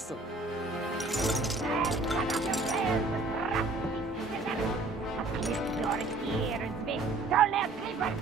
Axel. Don't let sleepers!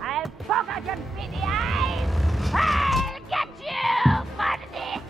I'll poke out your busy eyes! I'll get you for this!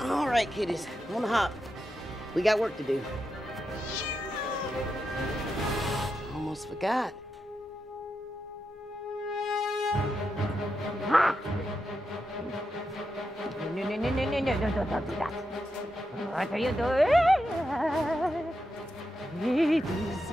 All right, kiddies, on the hop. We got work to do. Almost forgot. No, no, no, no, no, no, don't do that. What are you doing? It is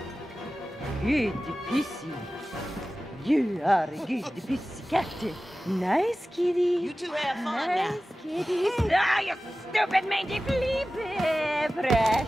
good pissy. You are a good pissy cat. Nice kitty. You two have fun nice now. kitty. Ah, you stupid mangy flea precious.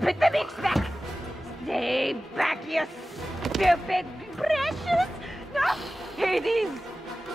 Put the mix back. Stay back, you stupid precious. No,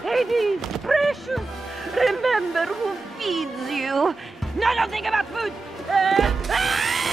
Hades. Hades, precious. Remember who feeds you. No, don't think about food. Uh, ah!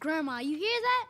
Grandma, you hear that?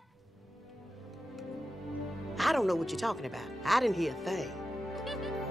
I don't know what you're talking about. I didn't hear a thing.